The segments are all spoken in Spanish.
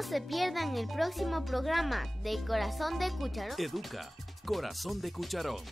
No se pierdan el próximo programa de Corazón de Cucharón. Educa, Corazón de Cucharón.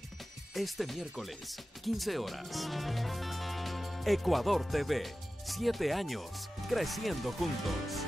Este miércoles, 15 horas. Ecuador TV, siete años, creciendo juntos.